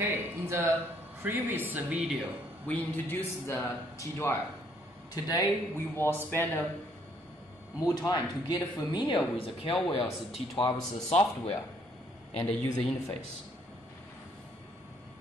Okay, in the previous video, we introduced the T-Drive. Today, we will spend more time to get familiar with the Carewell's T12's software and the user interface.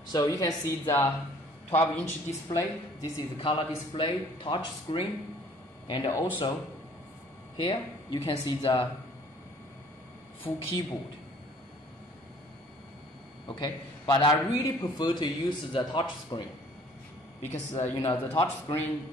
So you can see the 12-inch display. This is the color display, touch screen, and also here you can see the full keyboard. Okay, but I really prefer to use the touch screen because uh, you know the touch screen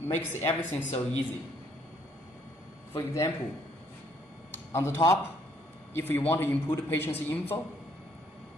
makes everything so easy. For example, on the top, if you want to input patient's info,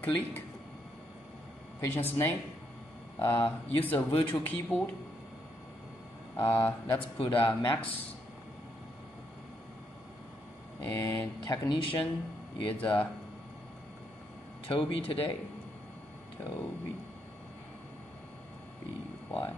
click patient's name, uh, use the virtual keyboard. Uh, let's put uh, Max and technician is uh, Toby today. Toby. B-Y.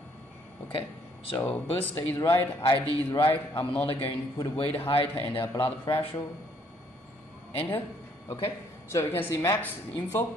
Okay. So birthday is right, ID is right. I'm not going to put weight, height, and uh, blood pressure. Enter. Okay. So you can see max info,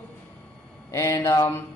and um,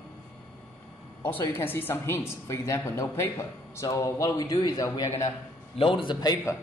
also you can see some hints. For example, no paper. So what we do is that we are gonna load the paper.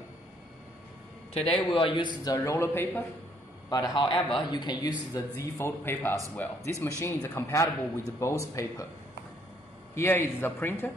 Today we will use the roller paper, but however you can use the Z Fold paper as well. This machine is compatible with both paper. Here is the printer.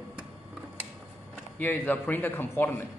Here is the printer compartment.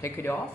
Take it off.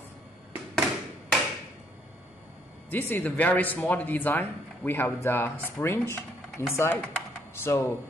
This is a very small design. We have the spring inside, so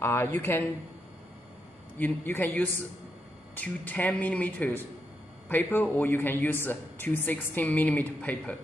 uh, you can you, you can use two 10 millimeters paper or you can use two 16 millimeter paper.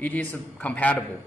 It is compatible.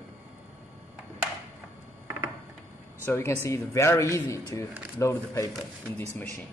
So you can see it's very easy to load the paper in this machine.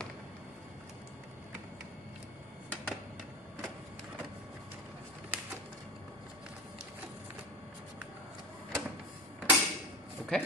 Okay,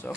so,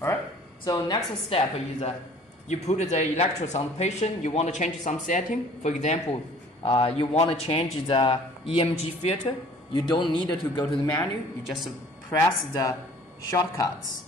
all right. So next step is uh, you put the electrodes on the patient. You want to change some setting. For example, uh, you want to change the EMG filter. You don't need to go to the menu. You just press the shortcuts.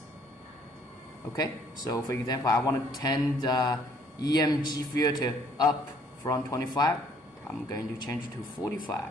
Okay. So for example, I want to turn the EMG filter up from 25. I'm going to change it to 45.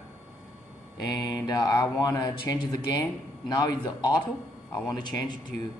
And uh, I want to change the gain. Now it's auto. I want to change it to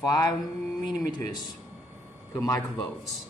5 millimeters per microvolts.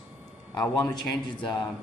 I want to change the,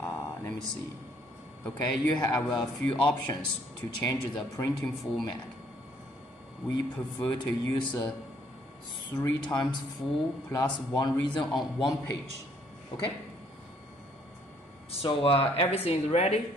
uh, let me see. Okay, you have a few options to change the printing format. We prefer to use a 3 times 4 plus one rhythm on one page. Okay? So uh, everything is ready.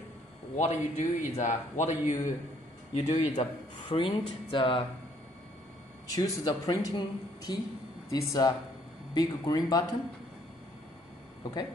What you do is uh, what you you do is uh, print the choose the printing key, this uh, big green button. Okay.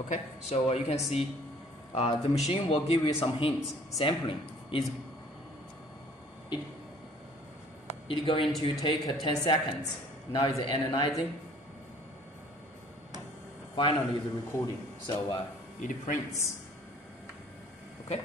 Okay, so uh, you can see uh, the machine will give you some hints. Sampling is it it's going to take uh, 10 seconds. Now it's analyzing. Finally, the recording. So uh, it prints. Okay.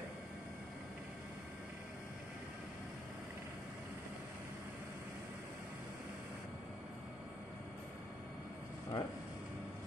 All right.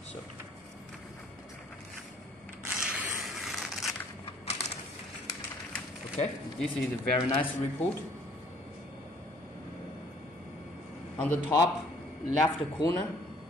So. Okay, this is a very nice report. On the top left corner,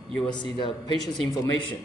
you will see the patient's information.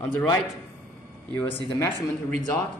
On the right, you will see the measurement result,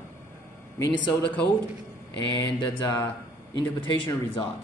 Minnesota code, and the interpretation result.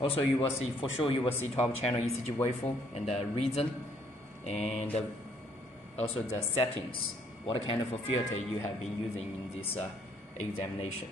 Also, you will see, for sure, you will see 12 channel ECG waveform and the rhythm, and also the settings, what kind of filter you have been using in this uh, examination.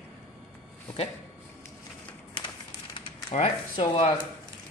Okay? Alright, so uh,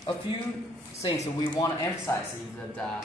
a few things that we want to emphasize is that uh,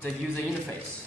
the user interface.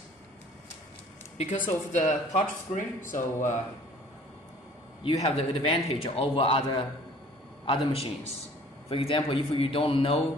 Because of the touch screen, so uh, you have the advantage over other other machines. For example, if you don't know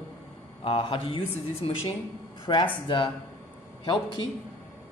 uh, how to use this machine, press the help key.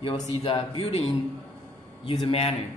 You'll see the built-in user menu.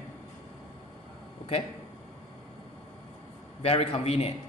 Okay? Very convenient.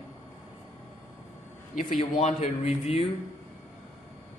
If you want to review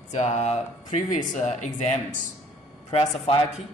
the previous uh, exams, press the file key.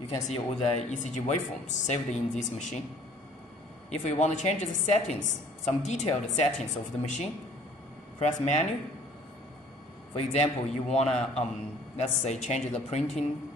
You can see all the ECG waveforms saved in this machine. If you want to change the settings, some detailed settings of the machine, press menu. For example, you want to, um, let's say, change the printing.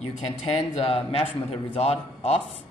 You can turn the measurement result off.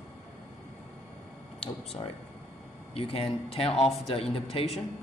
Oh, sorry. You can turn off the interpretation.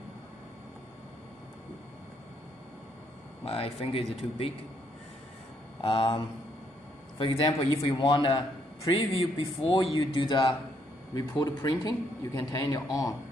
My finger is too big. Um, for example, if you want to preview before you do the report printing, you can turn it on.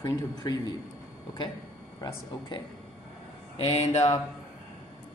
Printer preview. Okay? Press OK. And uh,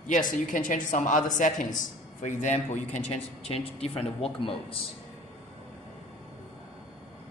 yes, you can change some other settings. For example, you can change, change different work modes.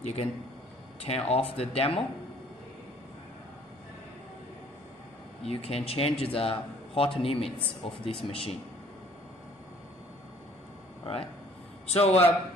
You can turn off the demo. You can change the hot limits of this machine. Alright? So uh,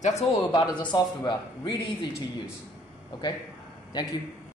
that's all about the software. Really easy to use. Okay? Thank you.